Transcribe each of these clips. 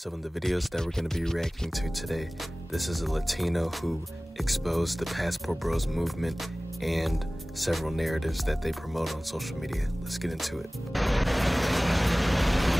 So, in the videos that we're going to be reacting to today, this is a Latino who exposed the Passport Bros movement and several narratives that they promote on social media. Let's get into it.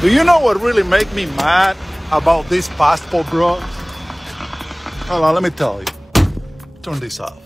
Do you know what really make me mad about this Passport Bros? Hold on, let me tell you. Turn this off.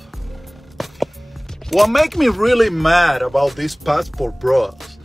What make me really mad about this Passport Bros?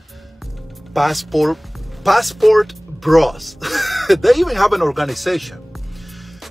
Passport Passport Bros. they even have an organization.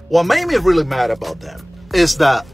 What made me really mad about them is that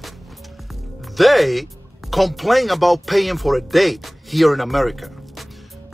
they complain about paying for a date here in America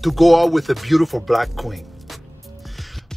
to go out with a beautiful black queen.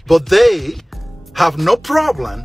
But they have no problem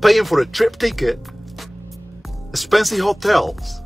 paying for a trip ticket, expensive hotels,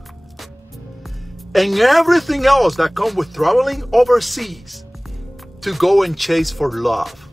and everything else that comes with traveling overseas to go and chase for love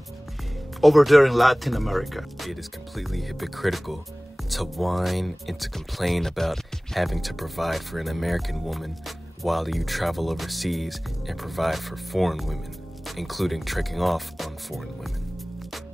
over there in Latin America. It is completely hypocritical to whine and to complain about having to provide for an American woman while you travel overseas and provide for foreign women, including tricking off on foreign women.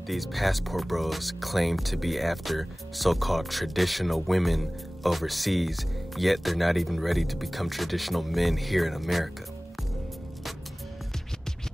These passport bros claim to be after so called traditional women overseas, yet they're not even ready to become traditional men here in America.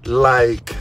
Like,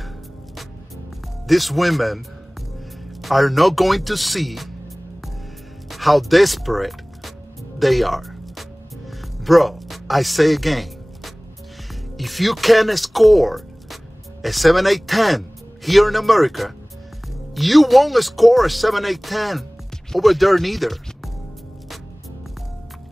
these women are not going to see how desperate they are. Bro, I say again, if you can score a 7 8 10 here in America, you won't score a 7 8 10 over there neither.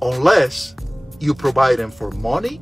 Unless you provide them for money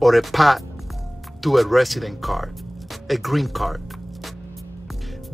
or a path to a resident card, a green card.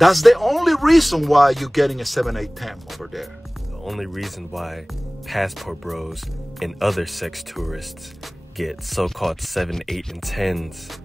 That's the only reason why you're getting a 7 8 10 over there. The only reason why passport bros and other sex tourists get so called 7, 8, and 10s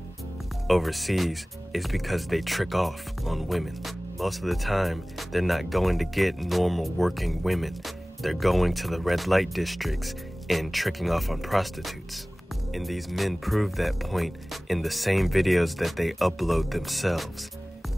overseas is because they trick off on women. Most of the time, they're not going to get normal working women. They're going to the red light districts and tricking off on prostitutes. And these men prove that point in the same videos that they upload themselves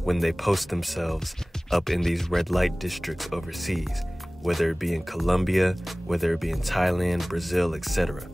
when they post themselves up in these red light districts overseas, whether it be in Colombia, whether it be in Thailand, Brazil, etc.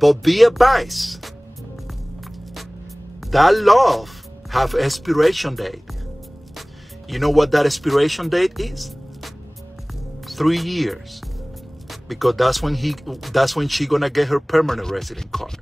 But be advised, that love have expiration date. You know what that expiration date is? Three years. Because that's when he that's when she gonna get her permanent resident card.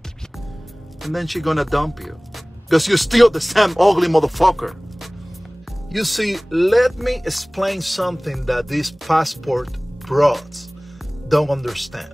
And then she gonna dump you. Because you're still the same ugly motherfucker. You see, let me explain something that these passport bros don't understand.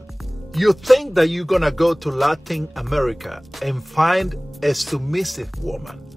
You think that you're gonna go to Latin America and find a submissive woman.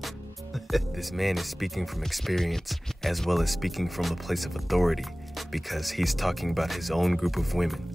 this man is speaking from experience as well as speaking from a place of authority because he's talking about his own group of women.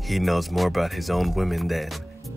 He knows more about his own women than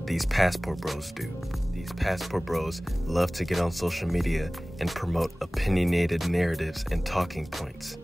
these passport bros do. These passport bros love to get on social media and promote opinionated narratives and talking points,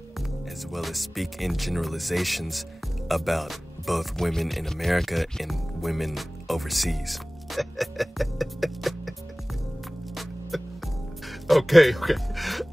as well as speak in generalizations about both women in America and women overseas. okay, okay.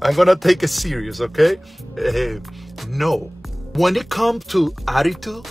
I'm gonna take it serious, okay? Uh, no. When it comes to attitude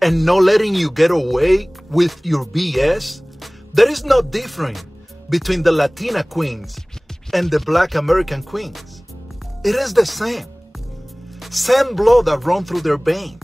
and not letting you get away with your BS, there is no difference between the Latina queens and the black American queens. It is the same. Same blood that runs through their veins.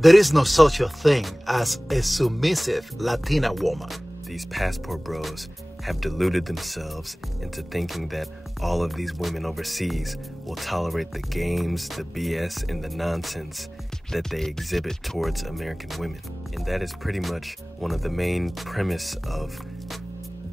There is no such a thing as a submissive Latina woman. These passport bros have deluded themselves into thinking that all of these women overseas will tolerate the games, the BS, and the nonsense that they exhibit towards American women. And that is pretty much one of the main premise of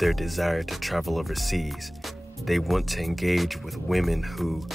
their desire to travel overseas. They want to engage with women who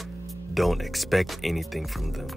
don't expect anything from them,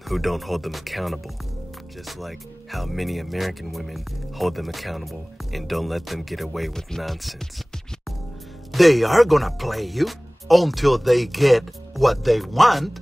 who don't hold them accountable. Just like how many American women hold them accountable and don't let them get away with nonsense. They are gonna play you until they get what they want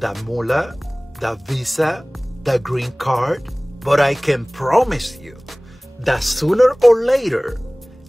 the moolah, the visa, the green card. But I can promise you that sooner or later,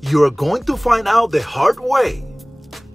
you're going to find out the hard way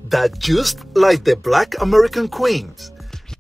that just like the black American queens,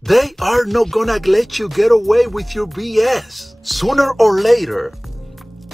they are not gonna let you get away with your BS. Sooner or later,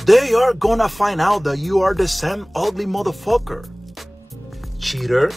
they are gonna find out that you are the same ugly motherfucker. Cheater,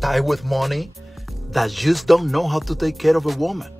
tie with money, that just don't know how to take care of a woman.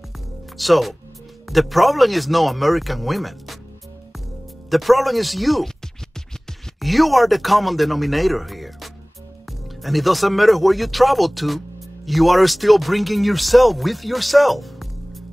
So, the problem is no American women. The problem is you. You are the common denominator here. And it doesn't matter where you travel to, you are still bringing yourself with yourself.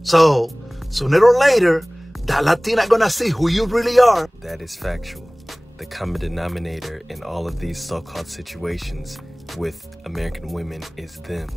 So, sooner or later, that Latina gonna see who you really are. That is factual. The common denominator in all of these so-called situations with American women is them.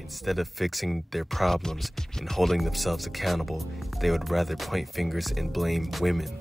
Instead of fixing their problems and holding themselves accountable, they would rather point fingers and blame women.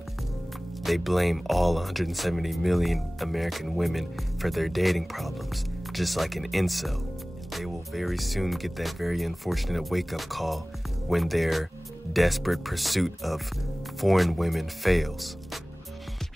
They blame all 170 million American women for their dating problems, just like an incel. They will very soon get that very unfortunate wake up call when their desperate pursuit of foreign women fails.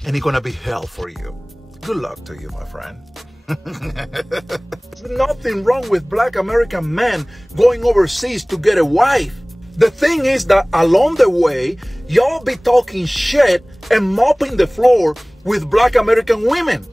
And it's gonna be hell for you. Good luck to you, my friend. There's nothing wrong with black American men going overseas to get a wife. The thing is that along the way, y'all be talking shit and mopping the floor with black American women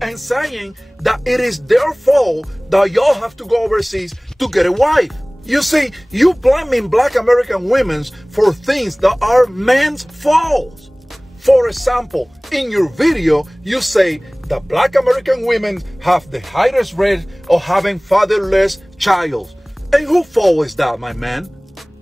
and saying that it is their fault that y'all have to go overseas to get a wife. You see, you blaming black American women for things that are men's faults. For example, in your video, you say that black American women have the highest rate of having fatherless child. And who fault is that, my man?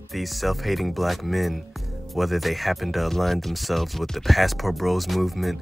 These self-hating black men, whether they happen to align themselves with the Passport Bros movement,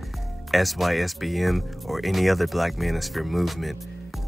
SYSBM, or any other black manosphere movement,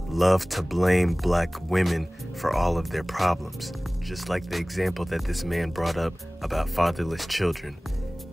love to blame black women for all of their problems. Just like the example that this man brought up about fatherless children.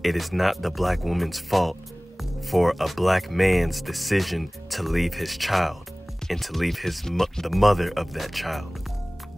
It is not the black woman's fault for a black man's decision to leave his child and to leave his the mother of that child.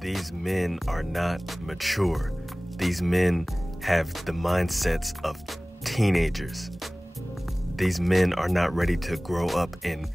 These men are not mature. These men have the mindsets of teenagers. These men are not ready to grow up and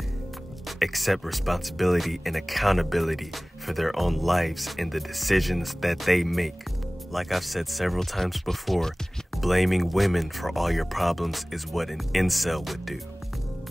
accept responsibility and accountability for their own lives and the decisions that they make. Like I've said several times before, blaming women for all your problems is what an incel would do.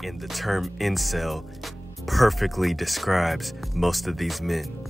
And the term incel perfectly describes most of these men.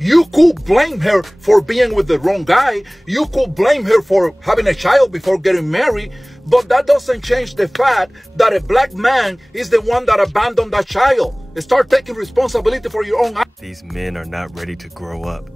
You could blame her for being with the wrong guy. You could blame her for having a child before getting married. But that doesn't change the fact that a black man is the one that abandoned that child. Start taking responsibility for your own. These men are not ready to grow up.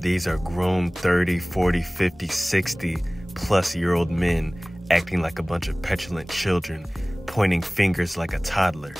These are grown 30, 40, 50, 60 plus year old men acting like a bunch of petulant children, pointing fingers like a toddler.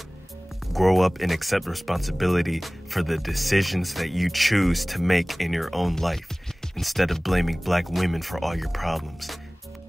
Grow up and accept responsibility for the decisions that you choose to make in your own life instead of blaming black women for all your problems.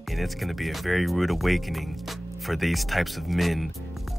And it's going to be a very rude awakening for these types of men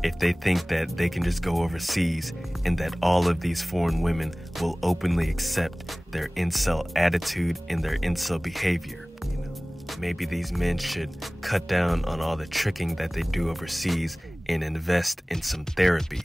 if they think that they can just go overseas and that all of these foreign women will openly accept their incel attitude and their incel behavior. You know, maybe these men should cut down on all the tricking that they do overseas and invest in some therapy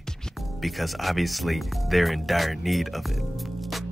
because obviously they're in dire need of it.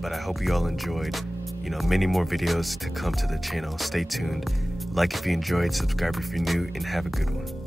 But I hope you all enjoyed. You know, many more videos to come to the channel. Stay tuned. Like if you enjoyed, subscribe if you're new, and have a good one.